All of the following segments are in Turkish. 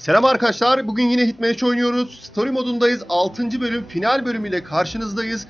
Selam arkadaşlar. Bugün yine Hitmatch oynuyoruz. Story modundayız. 6. bölüm final bölümüyle karşınızdayız.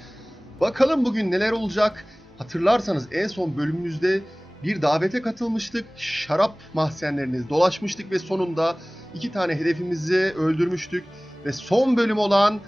Bakalım bugün neler olacak. Hatırlarsanız en son bölümümüzde bir davete katılmıştık. Şarap mahzenlerinde dolaşmıştık ve sonunda iki tane hedefimizi öldürmüştük. Ve son bölüm olan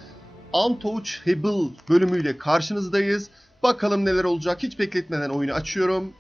Untouchable bölümüyle karşınızdayız. Bakalım neler olacak. Hiç bekletmeden oyunu açıyorum.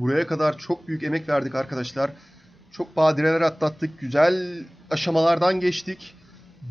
Buraya kadar çok büyük emek verdik arkadaşlar. Çok badireler atlattık. Güzel aşamalardan geçtik.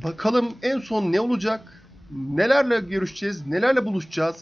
Bakalım en son ne olacak? Nelerle görüşeceğiz? Nelerle buluşacağız?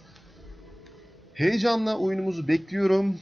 Heyecanla oyunumuzu bekliyorum.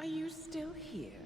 Are you still here?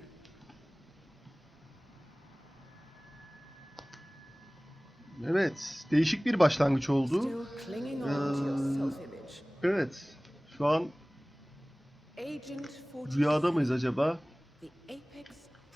Evet, değişik bir başlangıç oldu. Self-image? Evet, şu an Agent 47, rüyada mıyız acaba? the apex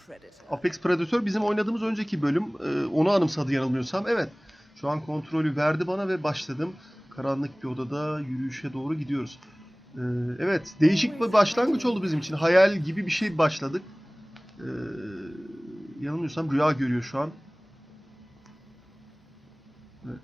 predator. Apex Predator bizim oynadığımız önceki bölüm. Ee, onu anımsadı yanılmıyorsam. Evet, şu an kontrolü verdi bana ve başladım. Karanlık bir odada yürüyüşe doğru gidiyoruz. Ee, evet, değişik bir başlangıç oldu bizim için. Hayal gibi bir şey başladık. Ee, yanılmıyorsam rüya görüyor şu an. Evet,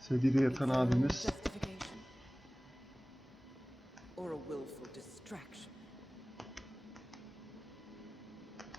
sedyeyle yatan abimiz.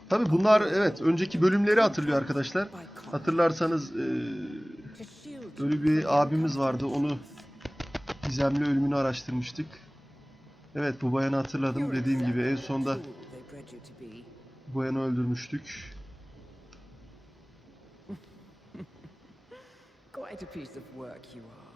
Tabi bunlar evet önceki bölümleri hatırlıyor arkadaşlar. Hatırlarsanız you Öyle bir abimiz vardı. Onu gizemli ölümünü araştırmıştık. Evet bu bayanı hatırladım. Dediğim gibi en sonda bu bayanı öldürmüştük. Quite a piece of work you are.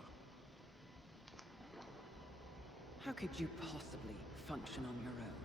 How could you possibly function on your own?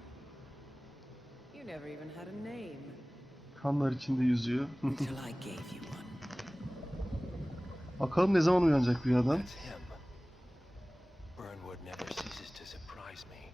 You never even had a name Kanlar içinde yüzüyor. until I gave you one. Bakalım ne zaman uyanacak rüyadan. Never ceases to surprise me.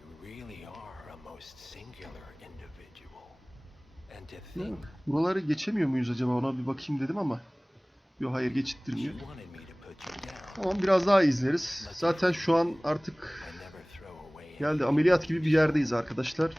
You really are a most singular individual. And to think Buraları geçemiyor muyuz acaba ona bir bakayım dedim ama. Yok hayır geçittirmiyor. Tamam biraz daha izleriz. Zaten şu an artık geldi ameliyat gibi bir yerdeyiz arkadaşlar.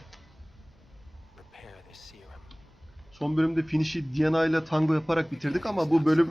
Son bölümde finish'i Diana ile tango yaparak bitirdik ama bu bölüm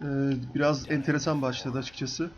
e, biraz enteresan başladı açıkçası.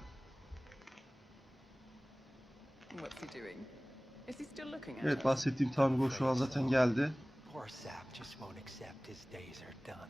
Evet bahsettiğim tango şu an zaten geldi. Poor sap just won't accept his days are done.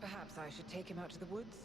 Perhaps I should take him out to the woods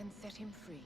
and set him free.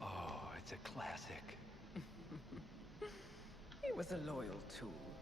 Oh, it's a classic. He was a loyal tool.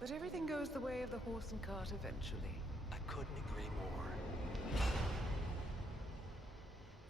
But everything goes the way of the horse and cart eventually. I couldn't agree more.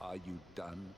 Are you done?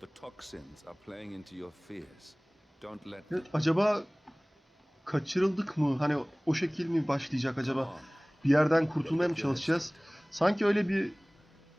The toxins are playing into your fears. Don't let Evet, acaba kaçırıldık mı? Hani o şekil mi başlayacak acaba? Bir yerden kurtulmaya mı çalışacağız? Sanki öyle bir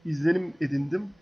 izlenim edindim.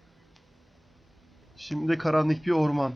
Şimdi karanlık bir orman.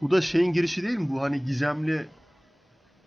Bu da şeyin girişi değil mi bu? Hani gizemli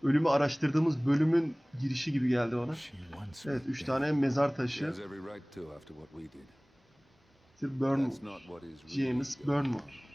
ölümü araştırdığımız bölümün girişi gibi geldi bana. Evet, üç tane mezar taşı. Sir Burnwood. James. Burnwood.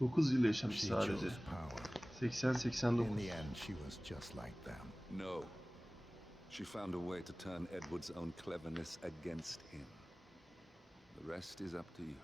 9 yıl yaşamış She sadece. chose power. 80-89. In the end, she was just like them. No. She found a way to turn Edward's own cleverness against him. The rest is up to you.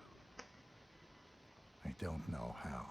I don't know how.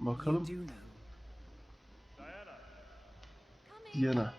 Bakalım. You do know. Diana.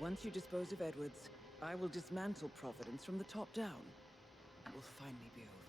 Once you dispose of Edwards, I will dismantle Providence from the top down. It will finally be over.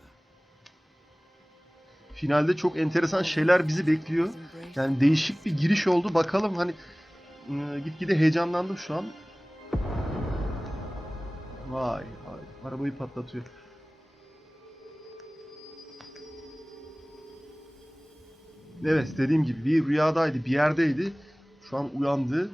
Finalde çok enteresan şeyler bizi bekliyor. Yani değişik bir giriş oldu. Bakalım hani ıı, gitgide heyecanlandım şu an. Vay vay. Arabayı patlatıyor. Evet dediğim gibi bir rüyadaydı, bir yerdeydi. Şu an uyandı.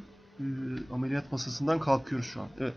Ameliyat masasından kalkıyoruz şu an. Evet.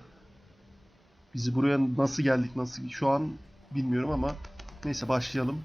Bizi buraya nasıl geldik, nasıl şu an bilmiyorum ama neyse başlayalım.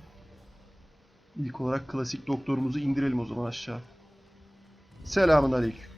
İlk olarak klasik doktorumuzu indirelim o zaman aşağı. Selamun aleyküm.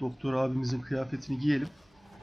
Doktor abimizin kıyafetini giyelim.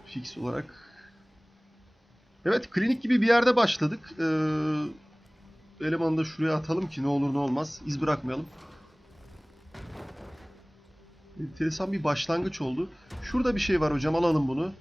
Fix olarak. Evet klinik gibi bir yerde başladık. Ee, elemanı da şuraya atalım ki ne olur ne olmaz. İz bırakmayalım. Enteresan bir başlangıç oldu. Şurada bir şey var hocam alalım bunu.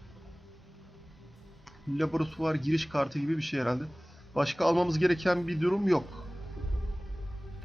Laboratuvar giriş kartı gibi bir şey herhalde. Başka almamız gereken bir durum yok.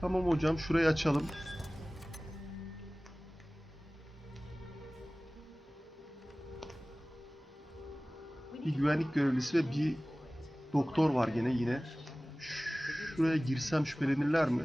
Tamam hocam şurayı açalım. Bir güvenlik görevlisi ve bir doktor var gene yine. Şuraya girsem şüphelenirler mi?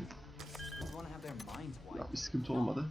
Ya bir sıkıntı olmadı.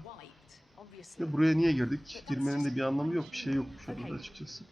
Ve buraya niye girdik? Girmenin de bir anlamı yok. Bir şey yok şurada da açıkçası.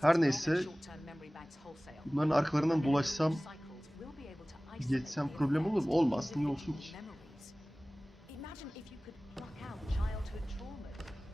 Her neyse Bunların arkalarından dolaşsam, geçsem problem olur mu? Olmaz. Niye olsun ki?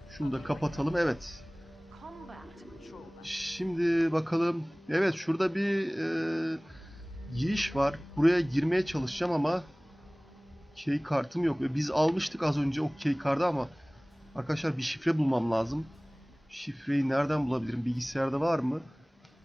Şunu da kapatalım. Evet. Şimdi bakalım. Evet şurada bir e, giriş var. Buraya girmeye çalışacağım ama key kartım yok. Biz almıştık az önce o key kartı ama arkadaşlar bir şifre bulmam lazım. Şifreyi nereden bulabilirim? Bilgisayarda var mı?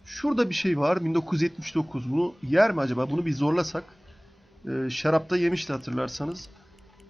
Şurada bir şey var. 1979. Bunu yer mi acaba? Bunu bir zorlasak. E, şarapta yemişti hatırlarsanız.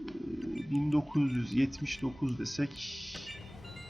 E, 1979 desek.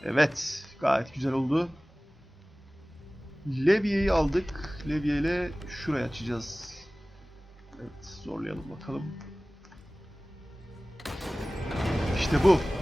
Evet. Gayet güzel oldu. Levye'yi aldık. Levye ile şurayı açacağız. Evet, zorlayalım bakalım. İşte bu.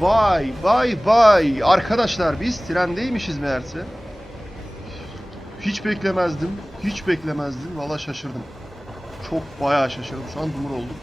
Vay vay vay. Arkadaşlar biz trendeymişiz meğerse. Hiç beklemezdim. Hiç beklemezdim. Valla şaşırdım. Çok bayağı şaşırdım. Şu an dumur oldum.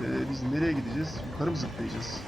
Ee, biz nereye gideceğiz? Yukarı mı zıplayacağız?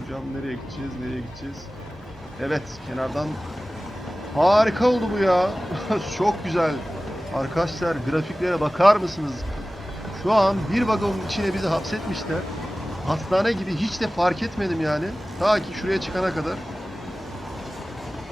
Hocam nereye gideceğiz? Nereye gideceğiz? Evet, kenardan Harika oldu bu ya. Çok güzel. Arkadaşlar grafiklere bakar mısınız? Şu an bir vagonun içine bizi hapsetmişler. Hastane gibi hiç de fark etmedim yani. Ta ki şuraya çıkana kadar.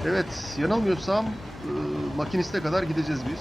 Evet, yanılmıyorsam e, makiniste kadar gideceğiz biz.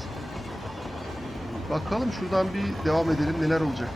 Bakalım şuradan bir devam edelim neler olacak.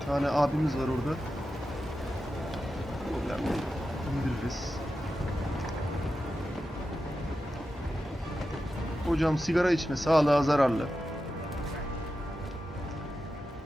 Bir tane abimiz var orada. Problem değil. İndiririz. Hocam sigara içme sağlığa zararlı.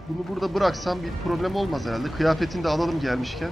Bunu burada bıraksam bir problem olmaz herhalde. Kıyafetini de alalım gelmişken.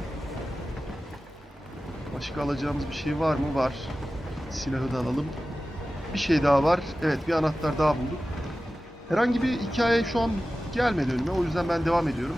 Başka alacağımız bir şey var mı? Var. Silahı da alalım. Bir şey daha var. Evet bir anahtar daha bulduk. Herhangi bir hikaye şu an gelmedi önüme. O yüzden ben devam ediyorum.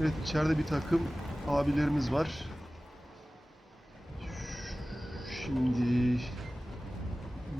Evet içeride bir takım abilerimiz var. Şimdi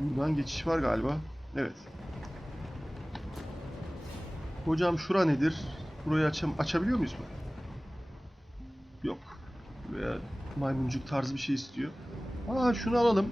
buradan geçiş var galiba. Evet. Hocam şura nedir? Burayı açam açabiliyor muyuz? Yok. Buraya maymuncuk tarzı bir şey istiyor. Aa şunu alalım.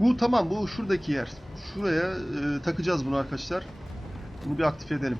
Bu tamam bu şuradaki yer. Şuraya e, takacağız bunu arkadaşlar. Bunu bir aktif edelim.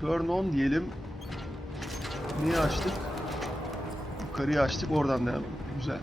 Turn on diyelim. Neyi açtık? Yukarıyı açtık oradan devam. Güzel.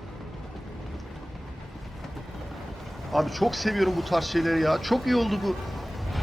Abi çok seviyorum bu tarz şeyleri ya. Çok iyi oldu bu.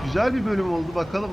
Güzel bir bölüm oldu bakalım.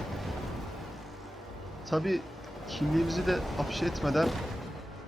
Tabi kimliğimizi de afişe etmeden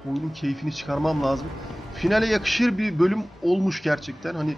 oyunun keyfini çıkarmam lazım. Finale yakışır bir bölüm olmuş gerçekten. Hani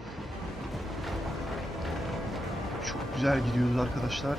çok güzel gidiyoruz arkadaşlar.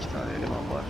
İki tane eleman var.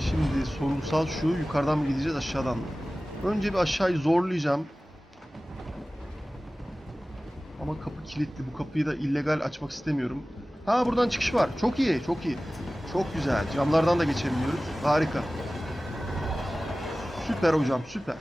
Şimdi sorgusal şu yukarıdan mı gideceğiz aşağıdan mı? Önce bir aşağıyı zorlayacağım. Ama kapı kilitli. Bu kapıyı da illegal açmak istemiyorum. Ha buradan çıkış var. Çok iyi, çok iyi. Çok güzel. Camlardan da geçebiliyoruz. Harika. Süper hocam, süper.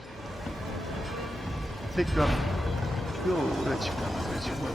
Tekrar. Yo, oraya çıkma, oraya çıkma.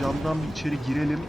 Camdan bir içeri girelim.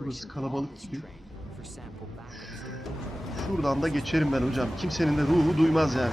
Burası kalabalık gibi. Şuradan da geçerim ben hocam. Kimsenin de ruhu duymaz yani.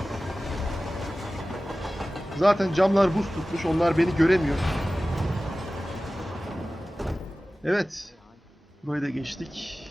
Zaten camlar buz tutmuş. Onlar beni göremiyor. Evet. Burayı da geçtik.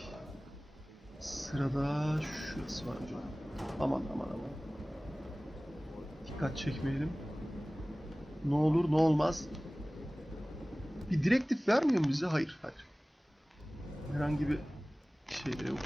Sırada şurası var hocam. Aman aman aman. Dikkat çekmeyelim. Ne olur ne olmaz. Bir direktif vermiyor mu bize? Hayır, hayır. Herhangi bir şey de yok.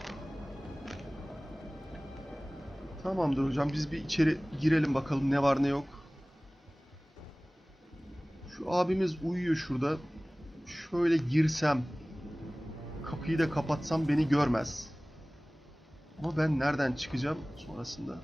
Tamamdır hocam. Biz bir içeri girelim bakalım ne var ne yok. Şu abimiz uyuyor şurada. Şöyle girsem. Kapıyı da kapatsam beni görmez. Ama ben nereden çıkacağım sonrasında?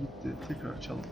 Gitti. Tekrar açalım.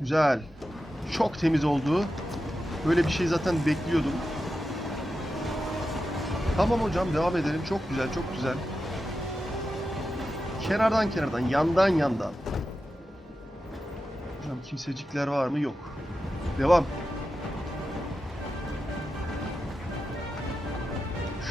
Güzel. Çok temiz oldu. Böyle bir şey zaten bekliyordum. Tamam hocam devam edelim. Çok güzel, çok güzel. Kenardan kenardan, yandan yandan. Hocam kimsecikler var mı? Yok. Devam.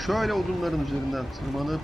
Şöyle odunların üzerinden tırmanıp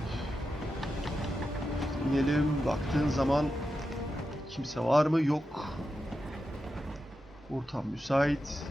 inelim. Baktığın zaman kimse var mı? Yok. Ortam müsait.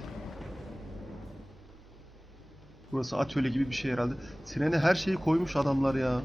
Burası atölye gibi bir şey herhalde. Trene her şeyi koymuş adamlar ya.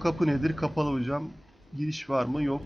Kapı nedir? Kapalı hocam. Giriş var mı? Yok.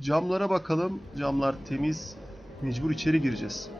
Camlara bakalım. Camlar temiz. Mecbur içeri gireceğiz.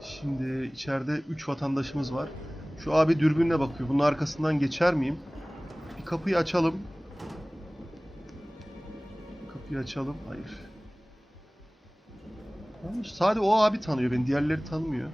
Şimdi içeride 3 vatandaşımız var. Şu abi dürbünle bakıyor. Bunun arkasından geçer miyim? Bir kapıyı açalım. Kapıyı açalım. Hayır. Sadece o abi tanıyor beni. Diğerleri tanımıyor.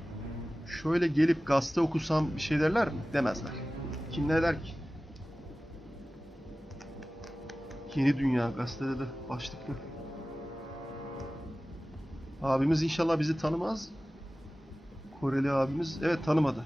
Şöyle gelip gazete okusam bir şey derler mi? Demezler. Kim ne der ki? Yeni Dünya gazetede de başlıklı. Abimiz inşallah bizi tanımaz. Koreli abimiz. Evet tanımadı.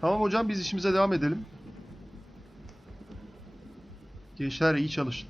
Tamam hocam biz işimize devam edelim. Gençler iyi çalışın.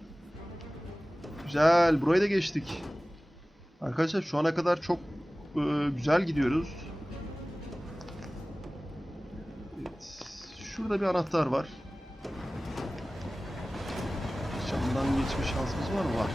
Güzel. Burayı da geçtik. Arkadaşlar şu ana kadar çok e, güzel gidiyoruz. Evet. Şurada bir anahtar var. Camdan geçme şansımız var mı? Var.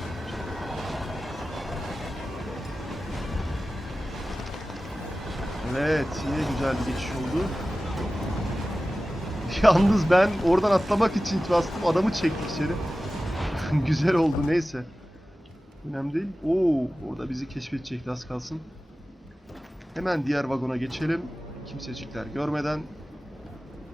Evet, yine güzel bir geçiş oldu. Yalnız ben oradan atlamak için bastım, adamı çektik içeri. güzel oldu, neyse. Önemli değil. Oo, orada bizi keşfedecekti az kalsın. Hemen diğer vagona geçelim. Kimsecikler görmeden.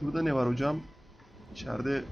Şurada ne var hocam? İçeride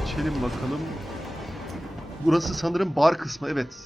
geçelim bakalım. Burası sanırım bar kısmı. Evet.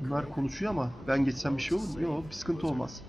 Bunlar konuşuyor ama ben geçsem bir şey olur mu? Yok, bir sıkıntı olmaz.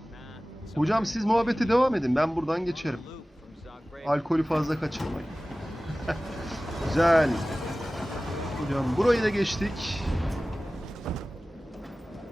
Hocam siz muhabbete devam edin. Ben buradan geçerim. Alkolü fazla kaçırmayın. Güzel. Hocam burayı da geçtik.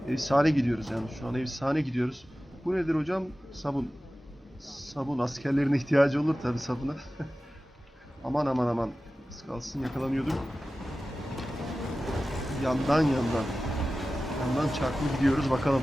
Efsane gidiyoruz yani şu an efsane gidiyoruz. Bu nedir hocam? Sabun. Sabun askerlerin ihtiyacı olur tabi sabuna. aman aman aman. Az kalsın yakalanıyorduk. Yandan yandan. Yandan çarpma gidiyoruz bakalım.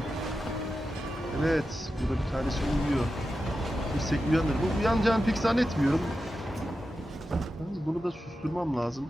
Evet, burada bir tanesi uyuyor. Dirsek uyanır. Bu uyanacağını pek zannetmiyorum. Bunu da susturmam lazım.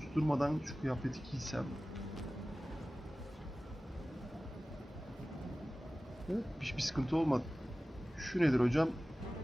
Susturmadan şu kıyafeti giysem. Evet, hiçbir sıkıntı olmadı. Şu nedir hocam?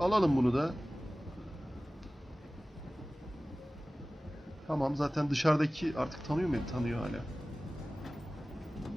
Alalım bunu da. Tamam zaten dışarıdaki artık tanıyor mu? Tanıyor hala.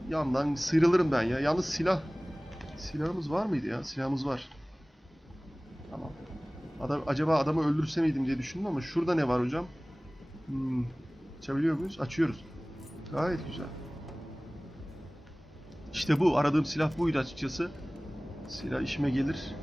Yandan sıyrılırım ben ya. Yalnız silah. Silahımız var mıydı ya? Silahımız var. Tamam. Adam, acaba adamı öldürse miydim diye düşündüm ama şurada ne var hocam? Hmm. Açabiliyor muyuz? Açıyoruz. Gayet güzel. İşte bu. Aradığım silah buydu açıkçası. Silah işime gelir.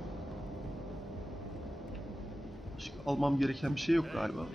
Başka almam gereken bir şey yok galiba.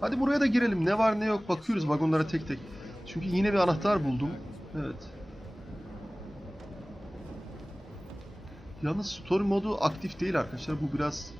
Hadi buraya da girelim. Ne var ne yok bakıyoruz vagonlara tek tek. Çünkü yine bir anahtar buldum. Evet. Yalnız story modu aktif değil arkadaşlar. Bu biraz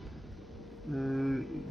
eee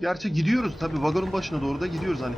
gerçi gidiyoruz tabi vagonun başına doğru da gidiyoruz hani.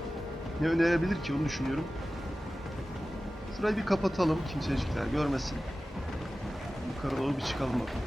Ne önerebilir ki onu düşünüyorum. Şurayı bir kapatalım kimsecikler görmesin. Yukarı doğru bir çıkalım bakalım.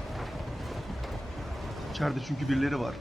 İçeride çünkü birileri var.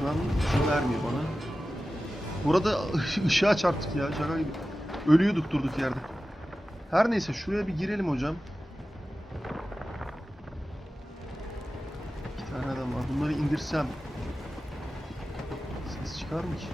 Buradan izin vermiyor bana. Burada ışığa çarptık ya şaka gibi. Ölüyorduk durduk yerde. Her neyse şuraya bir girelim hocam. İki tane adam var. Bunları indirsem ses çıkar mı ki?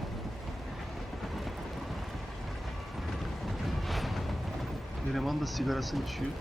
Eleman da sigarasını içiyor.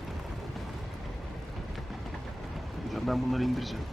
Hocam ben bunları indireceğim.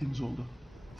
Temiz oldu.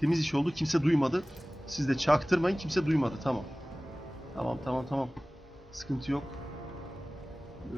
Temiz iş oldu. Kimse duymadı. Siz de çaktırmayın. Kimse duymadı. Tamam. Tamam tamam tamam. Sıkıntı yok. Ee,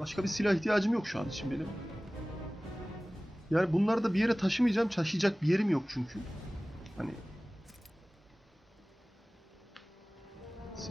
başka bir silah ihtiyacım yok şu an için benim. Yani bunları da bir yere taşımayacağım. Taşıyacak bir yerim yok çünkü. Hani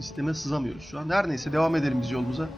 sisteme sızamıyoruz şu an. Her neyse devam edelim biz yolumuza.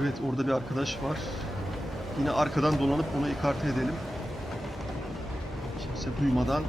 Evet orada bir arkadaş var. Yine arkadan dolanıp onu ikarte edelim. Kimse duymadan.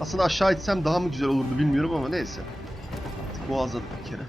Aslında aşağı itsem daha mı güzel olurdu bilmiyorum ama neyse. Artık boğazladık bir kere.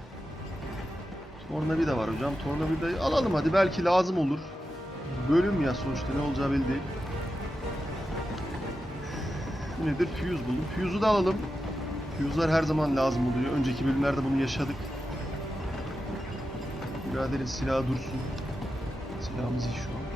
Tornavida var hocam. Tornavidayı alalım hadi belki lazım olur. Bölüm ya sonuçta ne olacağı belli değil. Nedir? Fuse buldum. Fuse'u da alalım. Fuse'lar her zaman lazım oluyor. Önceki bölümlerde bunu yaşadık. Biraderin silahı dursun. Silahımız iyi şu an.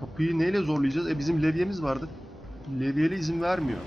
Kapıyı neyle zorlayacağız? E bizim levyemiz vardı. Levyeli izin vermiyor.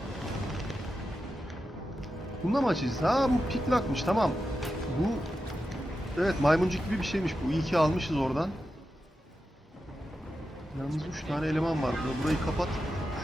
Bununla mı açacağız? Ha bu piklakmış tamam. Bu evet maymuncuk gibi bir şeymiş bu. İyi ki almışız oradan. Yalnız 3 tane eleman var burada. Burayı kapat.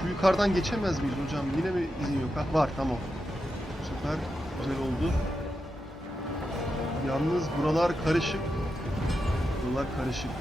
Şu yukarıdan geçemez miyiz hocam? Yine mi izin yok? Ha, var tamam. Bu sefer güzel oldu. Yalnız buralar karışık. Buralar karışık.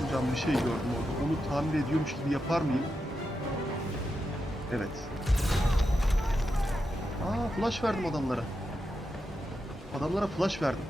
Hocam bir şey gördüm orada. Onu tamir ediyormuş gibi yapar mıyım? Evet. Aa flash verdim adamlara. Adamlara flash verdim.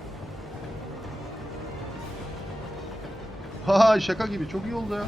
Ha şaka gibi çok iyi oldu ya.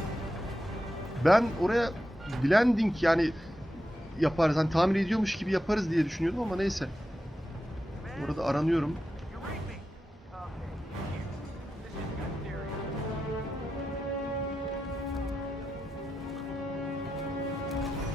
Ben oraya blending yani yaparız hani tamir ediyormuş gibi yaparız diye düşünüyordum ama neyse. Orada aranıyorum.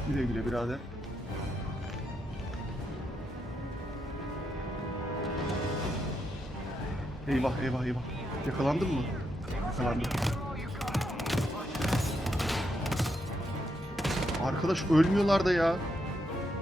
Güle güle birader. Eyvah eyvah eyvah. Yakalandın mı? Yakalandım. Arkadaş ölmüyorlar da ya.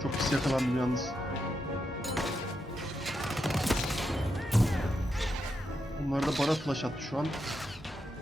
Çok pis yakalandım yalnız. Onlar da bana flash attı şu an.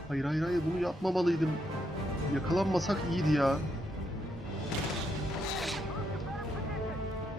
Hayır hayır hayır bunu yapmamalıydım. Yakalanmasak iyiydi ya.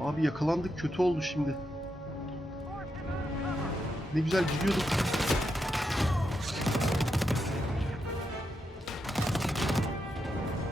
Abi yakalandık kötü oldu şimdi. Ne güzel gidiyorduk.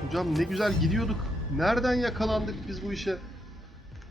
Hocam ne güzel gidiyorduk. Nereden yakalandık biz bu işe?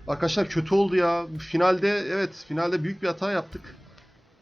Arkadaşlar kötü oldu ya. Finalde evet finalde büyük bir hata yaptık.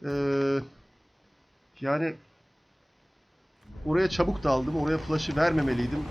Ee, yani oraya çabuk daldım. Oraya flash'ı vermemeliydim.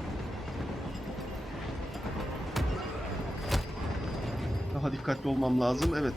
Daha dikkatli olmam lazım. Evet.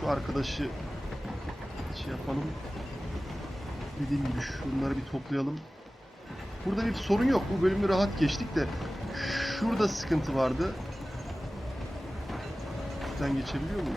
Şu arkadaşı şey yapalım. Dediğim gibi şunları bir toplayalım. Burada bir sorun yok. Bu bölümü rahat geçtik de şurada sıkıntı vardı. Şuradan geçebiliyor muyum?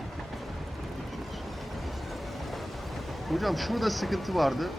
Hocam şurada sıkıntı vardı.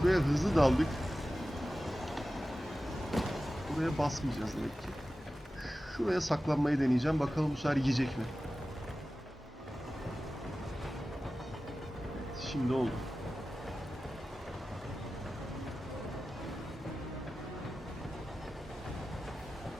Şuraya hızlı daldık. Buraya basmayacağız demek ki. Şuraya saklanmayı deneyeceğim. Bakalım bu sefer yiyecek mi? Şimdi oldu.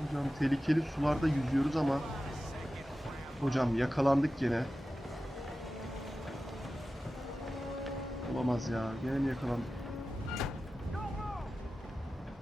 Hocam tehlikeli sularda yüzüyoruz ama Hocam yakalandık gene. Olamaz ya. Gene mi yakalandık?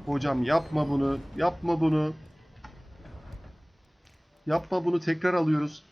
Hocam yapma bunu. Yapma bunu. Yapma bunu. Tekrar alıyoruz.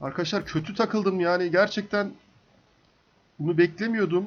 Arkadaşlar kötü takıldım yani. Gerçekten Bunu beklemiyordum.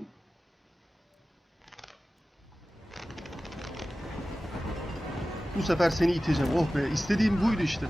Bu sefer seni iteceğim. Oh be istediğim buydu işte.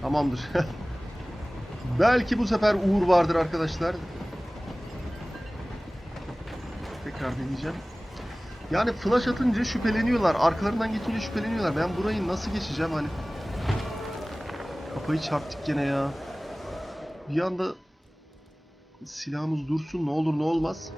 Tamamdır. Belki bu sefer uğur vardır arkadaşlar. Tekrar deneyeceğim. Yani flash atınca şüpheleniyorlar. Arkalarından geçince şüpheleniyorlar. Ben burayı nasıl geçeceğim hani? Kafayı çarptık gene ya. Bir anda silahımız dursun ne olur ne olmaz.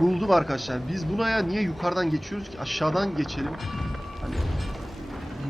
Buldum arkadaşlar. Biz buna ya niye yukarıdan geçiyoruz ki? Aşağıdan geçelim. Hani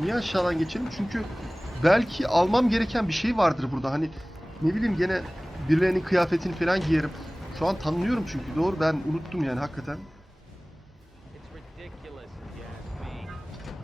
niye aşağıdan geçelim? Çünkü belki almam gereken bir şey vardır burada. Hani ne bileyim gene birilerinin kıyafetini falan giyerim. Şu an tanınıyorum çünkü. Doğru ben unuttum yani hakikaten.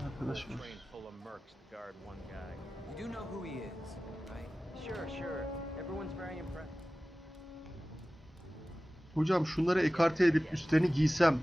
Arkadaş var. Sure, sure. Everyone's very impressed. Hocam şunları ekarte edip üstlerini giysem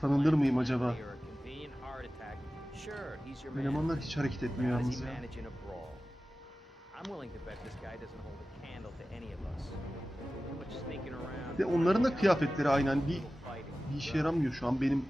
Tanınır mıyım acaba? elemanlar hiç hareket etmiyor yalnız ya. Ve onların da kıyafetleri aynen bir bir işe yaramıyor şu an benim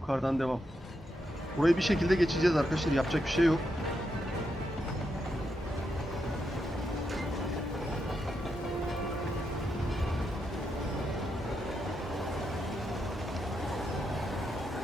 yukarıdan devam. Burayı bir şekilde geçeceğiz arkadaşlar. Yapacak bir şey yok.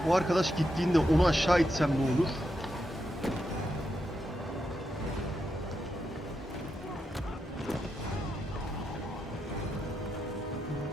Bu arkadaş gittiğinde onu aşağı itsem ne olur?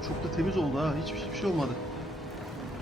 Çok da temiz oldu ha. Hiçbir, şey olmadı.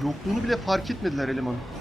Yokluğunu bile fark etmediler elemanın.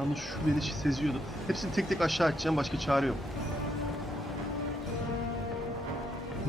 Yalnız şu beni seziyordu. Hepsini tek tek aşağı atacağım. Başka çare yok.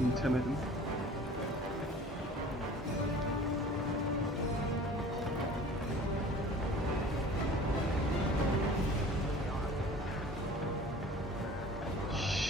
İntemedim.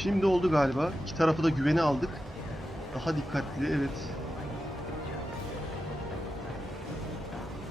Şimdi oldu galiba. İki tarafı da güvene aldık. Daha dikkatli, evet.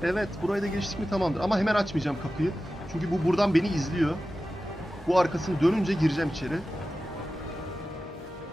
Evet, burayı da geçtik mi tamamdır. Ama hemen açmayacağım kapıyı. Çünkü bu buradan beni izliyor. Bu arkasını dönünce gireceğim içeri.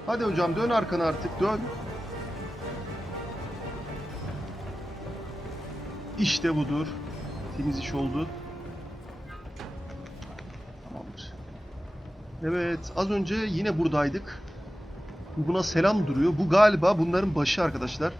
Hadi hocam dön arkana artık, dön. İşte budur. Temiz iş oldu. Tamamdır. Evet, az önce yine buradaydık. Bu Buna selam duruyor. Bu galiba bunların başı arkadaşlar.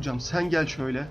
Hocam sen gel şöyle.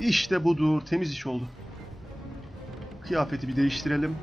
İşte budur. Temiz iş oldu. Kıyafeti bir değiştirelim.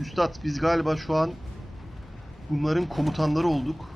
Üstad biz galiba şu an bunların komutanları olduk.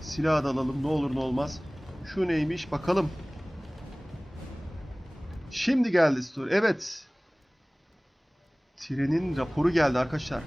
Silah da alalım ne olur ne olmaz. Şu neymiş bakalım. Şimdi geldi story. Evet. Trenin raporu geldi arkadaşlar.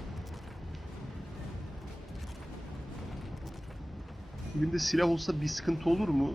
Elimde silah olsa bir sıkıntı olur mu?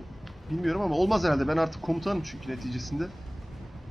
Bilmiyorum ama olmaz herhalde. Ben artık komutanım çünkü neticesinde.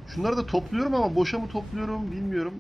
Şunları da topluyorum ama boşa mı topluyorum bilmiyorum.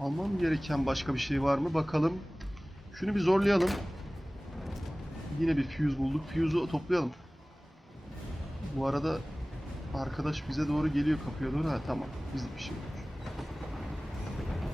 Almam gereken başka bir şey var mı? Bakalım. Şunu bir zorlayalım. Yine bir fuse bulduk. Fuse'u toplayalım. Bu arada arkadaş bize doğru geliyor kapıya doğru. Ha tamam. Bizlik bir şey yok.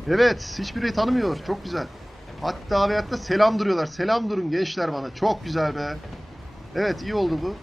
Evet. Hiçbiri tanımıyor. Çok güzel. Hatta ve hatta selam duruyorlar. Selam durun gençler bana. Çok güzel be. Evet iyi oldu bu.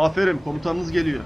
Aferin komutanınız geliyor.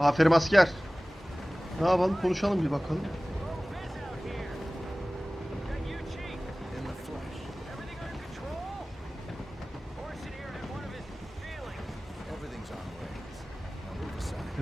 Aferin asker. Ne yapalım konuşalım bir bakalım.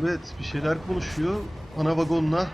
Evet bir şeyler konuşuyor ana vagonla.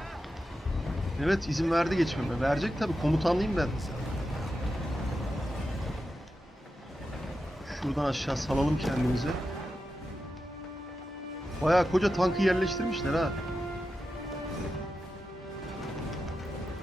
Evet izin verdi geçmeme. Verecek tabi komutanlıyım ben. Şuradan aşağı salalım kendimize. Bayağı koca tankı yerleştirmişler ha.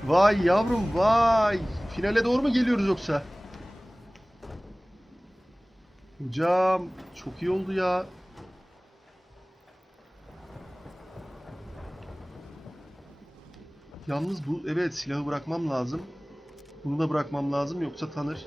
Vay yavrum vay. Finale doğru mu geliyoruz yoksa? Hocam çok iyi oldu ya. Yalnız bu evet silahı bırakmam lazım. Bunu da bırakmam lazım yoksa tanır.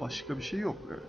Başka bir şey yok. Evet.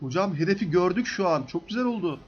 Hocam hedefi gördük şu an. Çok güzel oldu.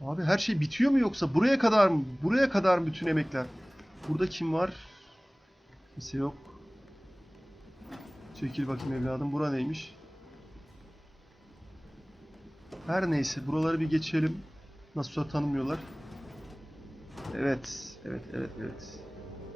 Abi her şey bitiyor mu yoksa buraya kadar mı? Buraya kadar mı bütün emekler? Burada kim var? Kimse yok. Çekil bakayım evladım. Bura neymiş? Her neyse buraları bir geçelim. Nasıl tanımıyorlar. Evet, evet, evet, evet.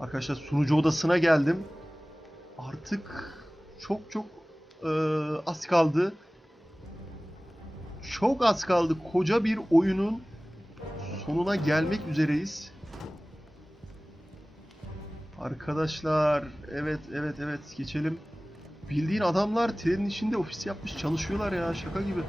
Arkadaşlar sunucu odasına geldim. Artık çok çok eee, az kaldı. Çok az kaldı. Koca bir oyunun sonuna gelmek üzereyiz. Arkadaşlar, evet, evet, evet geçelim. Bildiğin adamlar trenin içinde ofis yapmış çalışıyorlar ya şaka gibi.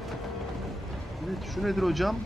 Evet şu nedir hocam?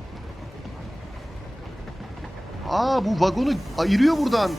Aa bu vagonu ayırıyor buradan.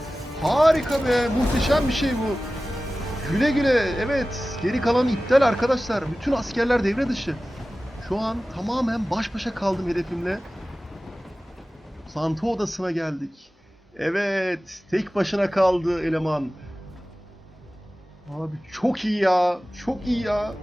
Harika be muhteşem bir şey bu. Güle güle evet geri kalan iptal arkadaşlar. Bütün askerler devre dışı. Şu an tamamen baş başa kaldım hedefimle. Santa odasına geldik. Evet tek başına kaldı eleman. Abi çok iyi ya. Çok iyi ya.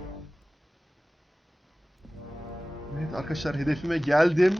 Evet arkadaşlar hedefime geldim.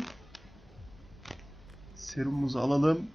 Serumumuzu alalım.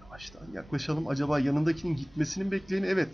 Yavaştan yaklaşalım. Acaba yanındakinin gitmesini mi bekleyin? Evet.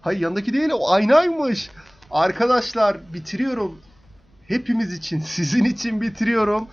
Hayır yanındaki değil o aynaymış. Arkadaşlar bitiriyorum. Hepimiz için, sizin için bitiriyorum.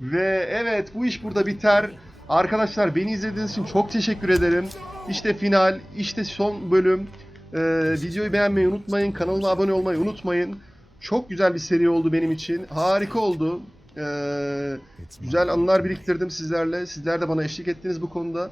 Ve evet bu iş burada biter. Arkadaşlar beni izlediğiniz için çok teşekkür ederim. İşte final, işte son bölüm. Ee, videoyu beğenmeyi unutmayın. Kanalıma abone olmayı unutmayın. Çok güzel bir seri oldu benim için. Harika oldu. Ee, güzel anılar biriktirdim sizlerle. Sizler de bana eşlik ettiniz bu konuda.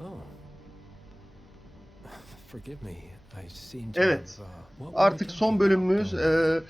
Oh. Evet. uh, Artık son bölümümüz. about? ee.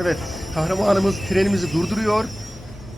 Evet, kahramanımız trenimizi durduruyor.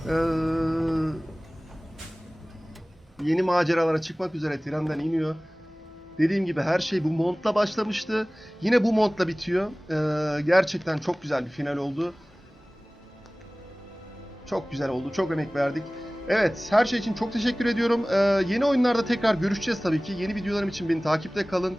Ee, yeni maceralara çıkmak üzere trenden iniyor. Dediğim gibi her şey bu montla başlamıştı. Yine bu montla bitiyor. Ee, gerçekten çok güzel bir final oldu. Çok güzel oldu. Çok emek verdik. Evet, her şey için çok teşekkür ediyorum. Ee, yeni oyunlarda tekrar görüşeceğiz tabii ki. Yeni videolarım için beni takipte kalın.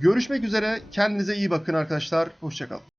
Görüşmek üzere. Kendinize iyi bakın arkadaşlar. Hoşçakalın.